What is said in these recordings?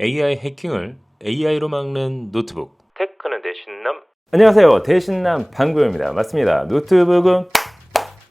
AI 해킹을 AI로 막는 노트북. 테크는 대신남. 안녕하세요. 대신남 방구입니다. 맞습니다. 노트북은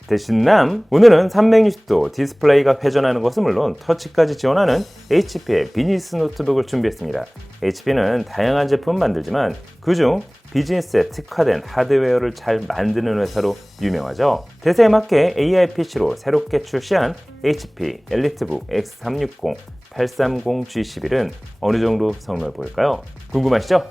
대신남. 오늘은 360도 디스플레이가 회전하는 것은 물론 터치까지 지원하는 HP의 비즈니스 노트북을 준비했습니다. HP는 다양한 제품 만들지만 그중 비즈니스에 특화된 하드웨어를 잘 만드는 회사로 유명하죠. 대세에 맞게 AI PC로 새롭게 출시한 HP 엘리트북 X360 830G11은 어느 정도 성능을 보일까요? 궁금하시죠?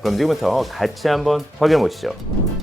그럼 지금부터 같이 한번 확인해 보시죠.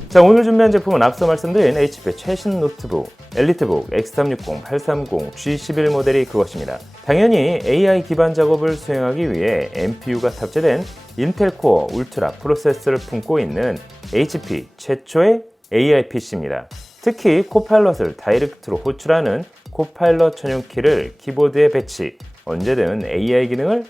자, 오늘 준비한 제품은 앞서 말씀드린 HP 최신 노트북 엘리트북 X360 830G11 모델이 그것입니다. 당연히 AI 기반 작업을 수행하기 위해 NPU가 탑재된 인텔 코어 울트라 프로세서를 품고 있는 HP 최초의 AI PC입니다. 특히 코파일럿을 다이렉트로 호출하는 코파일럿 전용 키를 키보드에 배치, 언제든 AI 기능을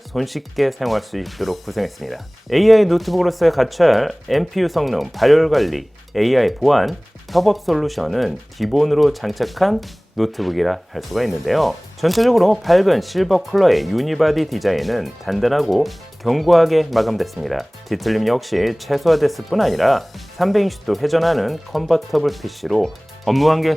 손쉽게 사용할 수 있도록 구성했습니다. AI 노트북으로서의 갖춰야 할 NPU 성능, 발열 관리, AI 보안, 협업 솔루션은 기본으로 장착한 노트북이라 할 수가 있는데요. 전체적으로 밝은 실버 컬러의 유니바디 디자인은 단단하고 견고하게 마감됐습니다. 뒤틀림 역시 최소화됐을 뿐 아니라 360도 회전하는 컨버터블 PC로 업무 환경에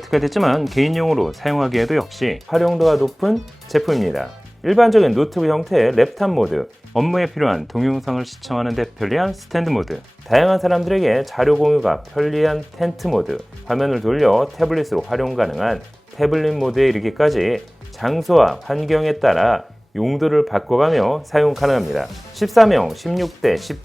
특화됐지만 개인용으로 사용하기에도 역시 활용도가 높은 제품입니다. 일반적인 노트북 형태의 랩탑 모드, 업무에 필요한 동영상을 시청하는 데 편리한 스탠드 모드, 다양한 사람들에게 자료 공유가 편리한 텐트 모드, 화면을 돌려 태블릿으로 활용 가능한 태블릿 모드에 이르기까지 장소와 환경에 따라 용도를 바꿔가며 사용 가능합니다. 13형 16대 10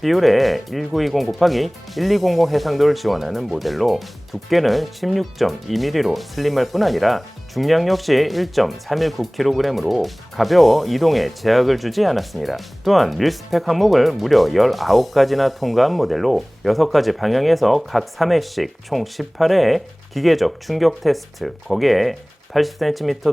비율의 1920 곱하기 1200 해상도를 지원하는 모델로 두께는 16.2mm로 슬림할 뿐 아니라 중량 역시 1.319kg으로 가벼워 이동에 제약을 주지 않았습니다. 또한 밀스펙 항목을 무려 19가지나 통과한 모델로 6가지 방향에서 각 3회씩 총 18회의 기계적 충격 테스트, 거기에 80cm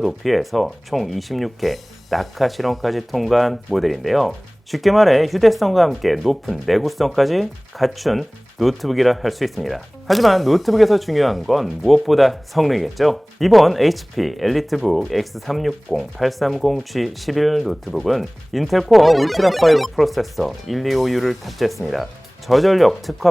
높이에서 총 26회 낙하 실험까지 통과한 모델인데요. 쉽게 말해 휴대성과 함께 높은 내구성까지 갖춘 노트북이라 할 수 있습니다. 하지만 노트북에서 중요한 건 무엇보다 성능이겠죠. 이번 HP 엘리트북 X360 830G11 노트북은 인텔 코어 울트라 5 프로세서 125U를 탑재했습니다. 저전력 특화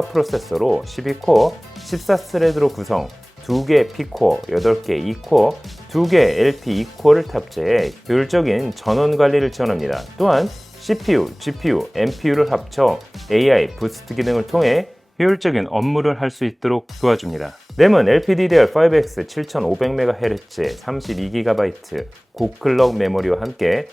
프로세서로 12코어 14스레드로 구성, 2개 P코어, 8개 E코어, 2개 LP E코어를 탑재해 효율적인 전원 관리를 지원합니다. 또한 CPU, GPU, NPU를 합쳐 AI 부스트 기능을 통해 효율적인 업무를 할 수 있도록 도와줍니다. 램은 LPDDR5X 7500MHz 32GB 고클럭 메모리와 함께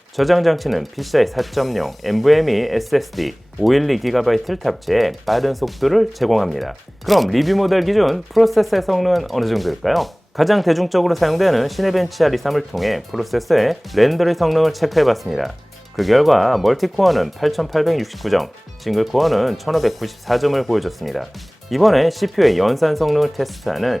저장 장치는 PCI 4.0 NVMe SSD 512GB를 탑재해 빠른 속도를 제공합니다. 그럼 리뷰 모델 기준 프로세서의 성능은 어느 정도일까요? 가장 대중적으로 사용되는 시네벤치 R23을 통해 프로세서의 렌더리 성능을 체크해봤습니다. 그 결과 멀티코어는 8869점, 싱글코어는 1594점을 보여줬습니다. 이번에 CPU의 연산 성능을 테스트하는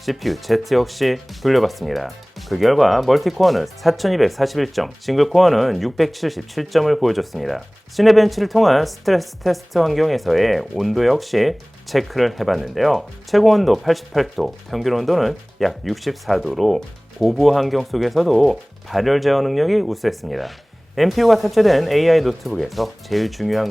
CPU Z 역시 돌려봤습니다. 그 결과 멀티코어는 4241점, 싱글코어는 677점을 보여줬습니다. 시네벤치를 통한 스트레스 테스트 환경에서의 온도 역시 체크를 해봤는데요. 최고 온도 88도, 평균 온도는 약 64도로 고부 환경 속에서도 발열 제어 능력이 우수했습니다. NPU가 탑재된 AI 노트북에서 제일 중요한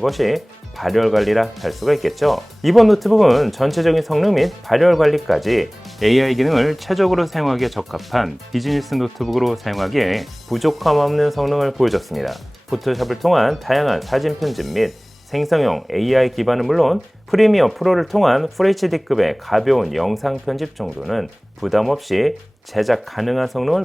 것이 발열 관리라 할 수가 있겠죠. 이번 노트북은 전체적인 성능 및 발열 관리까지 AI 기능을 최적으로 사용하기에 적합한 비즈니스 노트북으로 사용하기에 부족함 없는 성능을 보여줬습니다. 포토샵을 통한 다양한 사진 편집 및 생성형 AI 기반은 물론 프리미어 프로를 통한 FHD급의 가벼운 영상 편집 정도는 부담 없이 제작 가능한 성능을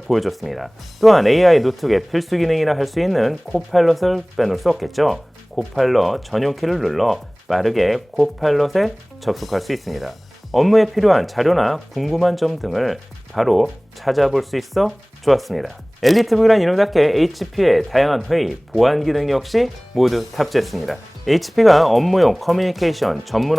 보여줬습니다. 또한 AI 노트북의 필수 기능이라 할 수 있는 코파일럿을 빼놓을 수 없겠죠. 코파일럿 전용 키를 눌러 빠르게 코파일럿에 접속할 수 있습니다. 업무에 필요한 자료나 궁금한 점 등을 바로 찾아볼 수 있어 좋았습니다. 엘리트북이란 이름답게 HP의 다양한 회의, 보안 기능 역시 모두 탑재했습니다. HP가 업무용 커뮤니케이션 전문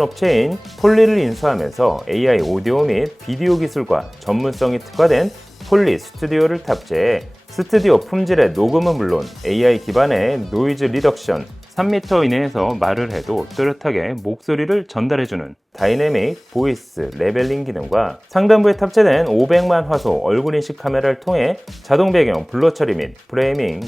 업체인 폴리를 인수하면서 AI 오디오 및 비디오 기술과 전문성이 특화된 폴리 스튜디오를 탑재해 스튜디오 품질의 녹음은 물론 AI 기반의 노이즈 리덕션, 3m 이내에서 말을 해도 뚜렷하게 목소리를 전달해주는 다이내믹 보이스 레벨링 기능과 상단부에 탑재된 500만 화소 얼굴 인식 카메라를 통해 자동 배경, 블러 처리 및 프레이밍,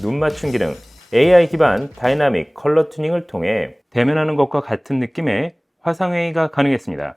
눈 맞춤 기능, AI 기반 다이나믹 컬러 튜닝을 통해 대면하는 것과 같은 느낌의 화상회의가 가능했습니다.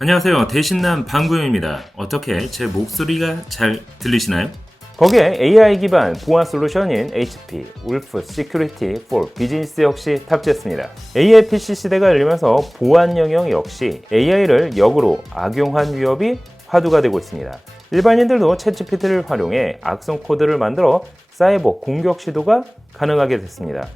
안녕하세요. 대신남 방구영입니다. 어떻게 제 목소리가 잘 들리시나요? 거기에 AI 기반 보안 솔루션인 HP 울프 시큐리티 for 비즈니스 역시 탑재했습니다. AI PC 시대가 열리면서 보안 영역 역시 AI를 역으로 악용한 위협이 화두가 되고 있습니다. 일반인들도 챗GPT를 활용해 악성 코드를 만들어 사이버 공격 시도가 가능하게 됐습니다.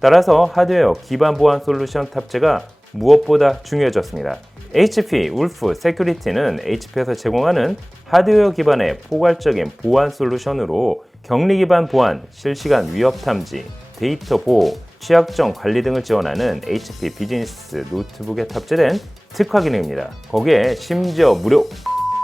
따라서 하드웨어 기반 보안 솔루션 탑재가 무엇보다 중요해졌습니다. HP 울프 세큐리티는 HP에서 제공하는 하드웨어 기반의 포괄적인 보안 솔루션으로 격리 기반 보안, 실시간 위협 탐지, 데이터 보호, 취약점 관리 등을 지원하는 HP 비즈니스 노트북에 탑재된 특화 기능입니다. 거기에 심지어 무료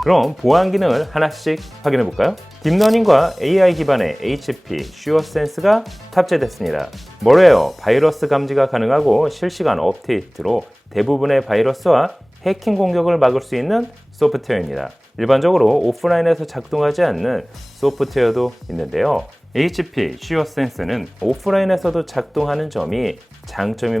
그럼 보안 기능을 하나씩 확인해 볼까요? 딥러닝과 AI 기반의 HP 슈어센스가 탑재됐습니다. 머레어 바이러스 감지가 가능하고 실시간 업데이트로 대부분의 바이러스와 해킹 공격을 막을 수 있는 소프트웨어입니다. 일반적으로 오프라인에서 작동하지 않는 소프트웨어도 있는데요. HP 슈어센스는 오프라인에서도 작동하는 점이 장점인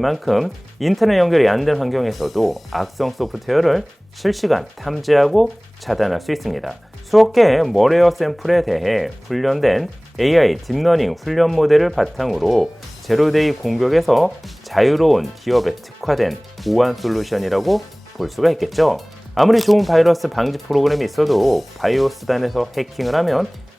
만큼 인터넷 연결이 안 된 환경에서도 악성 소프트웨어를 실시간 탐지하고 차단할 수 있습니다. 수억 개의 머레어 샘플에 대해 훈련된 AI 딥러닝 훈련 모델을 바탕으로 제로데이 공격에서 자유로운 기업에 특화된 보안 솔루션이라고 볼 수가 있겠죠. 아무리 좋은 바이러스 방지 프로그램이 있어도 바이오스단에서 해킹을 하면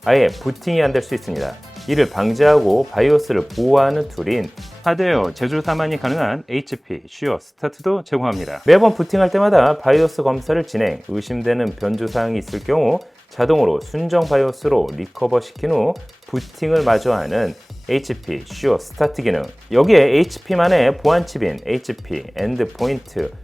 아예 부팅이 안 될 수 있습니다. 이를 방지하고 바이오스를 보호하는 툴인 하드웨어 제조사만이 가능한 HP 슈어 스타트도 제공합니다. 매번 부팅할 때마다 바이오스 검사를 진행, 의심되는 변조 사항이 있을 경우 자동으로 순정 바이오스로 리커버 시킨 후 부팅을 마저하는 HP 슈어 스타트 기능. 여기에 HP만의 보안 칩인 HP 엔드포인트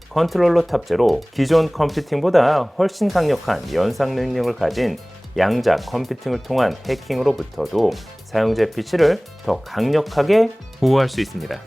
컨트롤러 탑재로 기존 컴퓨팅보다 훨씬 강력한 연상 능력을 가진 양자 컴퓨팅을 통한 해킹으로부터도 사용자의 PC를 더 강력하게 보호할 수 있습니다.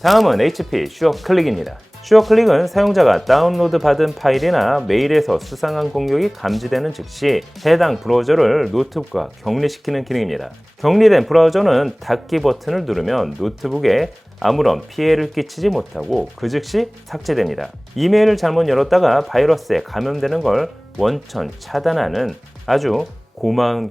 다음은 HP 슈어 클릭입니다. 슈어 클릭은 사용자가 다운로드 받은 파일이나 메일에서 수상한 공격이 감지되는 즉시 해당 브라우저를 노트북과 격리시키는 기능입니다. 격리된 브라우저는 닫기 버튼을 누르면 노트북에 아무런 피해를 끼치지 못하고 그 즉시 삭제됩니다. 이메일을 잘못 열었다가 바이러스에 감염되는 걸 원천 차단하는 아주 고마운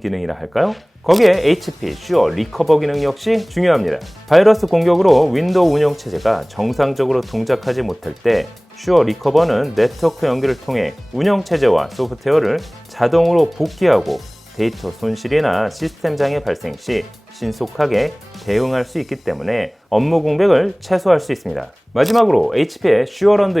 기능이라 할까요? 거기에 HP 슈어 리커버 기능 역시 중요합니다. 바이러스 공격으로 윈도우 운영 체제가 정상적으로 동작하지 못할 때 슈어 리커버는 네트워크 연결을 통해 운영 체제와 소프트웨어를 자동으로 복귀하고 데이터 손실이나 시스템 장애 발생 시 신속하게 대응할 수 있기 때문에 업무 공백을 최소화할 수 있습니다. 마지막으로 HP의 슈어런도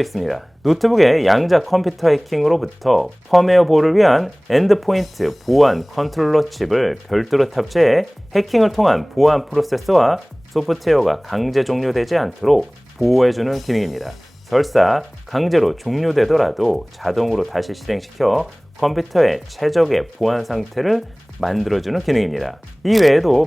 있습니다. 노트북의 양자 컴퓨터 해킹으로부터 펌웨어 보호를 위한 엔드포인트 보안 컨트롤러 칩을 별도로 탑재해 해킹을 통한 보안 프로세서와 소프트웨어가 강제 종료되지 않도록 보호해주는 기능입니다. 설사 강제로 종료되더라도 자동으로 다시 실행시켜 컴퓨터의 최적의 보안 상태를 만들어주는 기능입니다. 이 외에도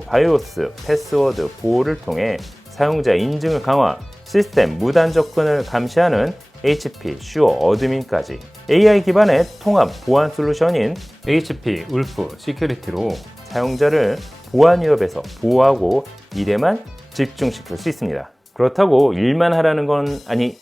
바이오스, 패스워드 보호를 통해 사용자 인증을 강화, 시스템 무단 접근을 감시하는 HP 슈어 어드민까지 AI 기반의 통합 보안 솔루션인 HP 울프 시큐리티로 사용자를 보안 위협에서 보호하고 일에만 집중시킬 수 있습니다. 그렇다고 일만 하라는 건 아니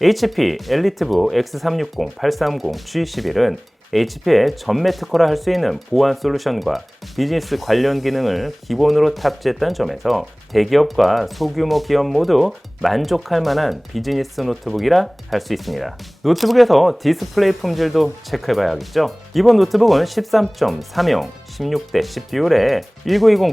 HP 엘리트북 X360, 830, G11은 HP의 전매 특허라 할 수 있는 보안 솔루션과 비즈니스 관련 기능을 기본으로 탑재했다는 점에서 대기업과 소규모 기업 모두 만족할 만한 비즈니스 노트북이라 할 수 있습니다. 노트북에서 디스플레이 품질도 체크해 봐야겠죠. 이번 노트북은 13.3형 16대 CPU에 1920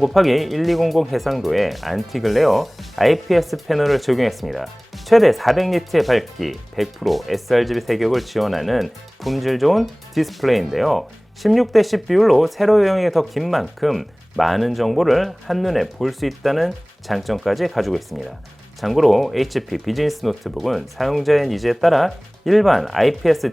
곱하기 1200 해상도의 안티글레어 IPS 패널을 적용했습니다. 최대 400니트의 밝기, 100% sRGB 색역을 지원하는 품질 좋은 디스플레이인데요. 16대 CPU로 세로 유형이 더 긴 만큼 많은 정보를 한눈에 볼 수 있다는 장점까지 가지고 있습니다. 참고로 HP 비즈니스 노트북은 사용자의 니즈에 따라 일반 IPS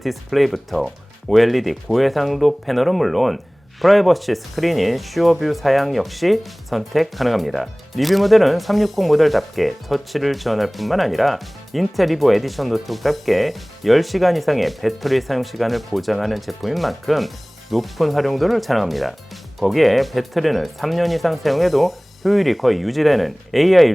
디스플레이부터 OLED 고해상도 패널은 물론 프라이버시 스크린인 슈어뷰 사양 역시 선택 가능합니다. 리뷰 모델은 360 모델답게 터치를 지원할 뿐만 아니라 인텔 리보 에디션 노트북답게 10시간 이상의 배터리 사용 시간을 보장하는 제품인 만큼 높은 활용도를 자랑합니다. 거기에 배터리는 3년 이상 사용해도 효율이 거의 유지되는 AI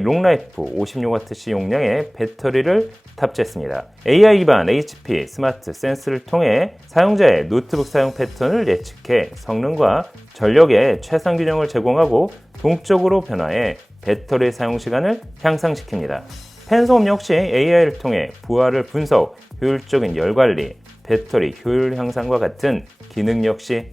롱라이프 56Wc 용량의 배터리를 탑재했습니다. AI 기반 HP 스마트 센스를 통해 사용자의 노트북 사용 패턴을 예측해 성능과 전력의 최상 균형을 제공하고 동적으로 변화해 배터리 사용 시간을 향상시킵니다. 펜소음 역시 AI를 통해 부하를 분석, 효율적인 열 관리, 배터리 효율 향상과 같은 기능 역시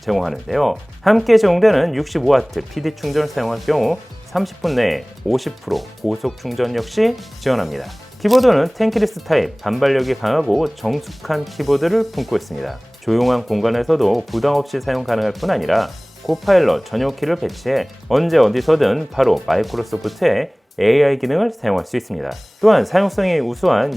제공하는데요. 함께 제공되는 65W PD 충전을 사용할 경우 30분 내에 50% 고속 충전 역시 지원합니다. 키보드는 탱키리스 타입 반발력이 강하고 정숙한 키보드를 품고 있습니다. 조용한 공간에서도 부담 없이 사용 가능할 뿐 아니라 코파일럿 전용 키를 배치해 언제 어디서든 바로 마이크로소프트의 AI 기능을 사용할 수 있습니다. 또한 사용성이 우수한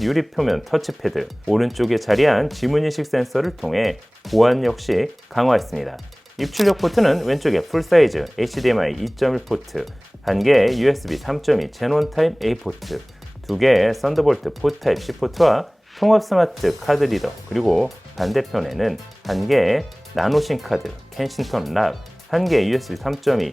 유리 표면 터치패드, 오른쪽에 자리한 지문인식 센서를 통해 보안 역시 강화했습니다. 입출력 포트는 왼쪽에 풀사이즈 HDMI 2.1 포트, 한 개의 USB 3.2 제논 타입 A 포트, 두 개의 썬더볼트 포트 타입 C 포트와 통합 스마트 카드 리더, 그리고 반대편에는 한 개의 나노신 카드, 켄싱턴 락, 한 개의 USB 3.2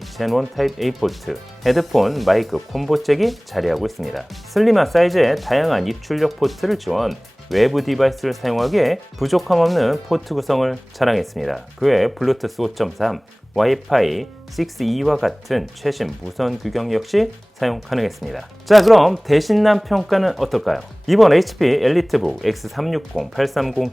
젠1 타입 A 포트, 헤드폰, 마이크 콤보 잭이 자리하고 있습니다. 슬림한 사이즈의 다양한 입출력 포트를 지원, 외부 디바이스를 사용하기에 부족함 없는 포트 구성을 자랑했습니다. 그외 블루투스 5.3, 와이파이 6E와 같은 최신 무선 규격 역시 사용 가능했습니다. 자, 그럼 대신남 평가는 어떨까요? 이번 HP 엘리트북 X360 830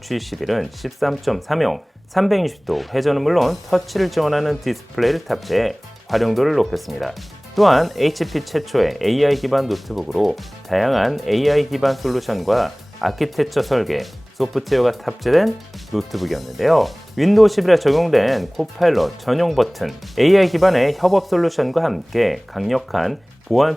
G11은 13.3형 360도 회전은 물론 터치를 지원하는 디스플레이를 탑재해 활용도를 높였습니다. 또한 HP 최초의 AI 기반 노트북으로 다양한 AI 기반 솔루션과 아키텍처 설계, 소프트웨어가 탑재된 노트북이었는데요. 윈도우 11에 적용된 코파일럿 전용 버튼, AI 기반의 협업 솔루션과 함께 강력한 보안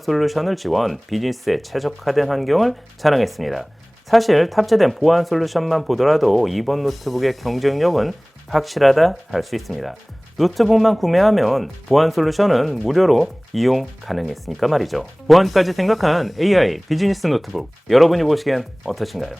솔루션을 지원, 비즈니스에 최적화된 환경을 자랑했습니다. 사실 탑재된 보안 솔루션만 보더라도 이번 노트북의 경쟁력은 확실하다 할 수 있습니다. 노트북만 구매하면 보안 솔루션은 무료로 이용 가능했으니까 말이죠. 보안까지 생각한 AI 비즈니스 노트북 여러분이 보시기엔 어떠신가요?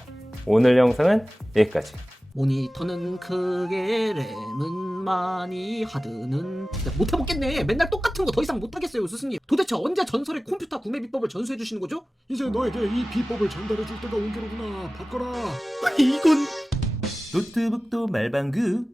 오늘 영상은 여기까지. 모니터는 크게 램은 많이 하드는 진짜 못해먹겠네 맨날 똑같은 거 더 이상 못하겠어요 스승님 도대체 언제 전설의 컴퓨터 구매 비법을 전수해 주시는 거죠? 이제 너에게 이 비법을 전달해 줄 때가 온 게로구나. 바꿔라. 아니 이건 노트북도 말방구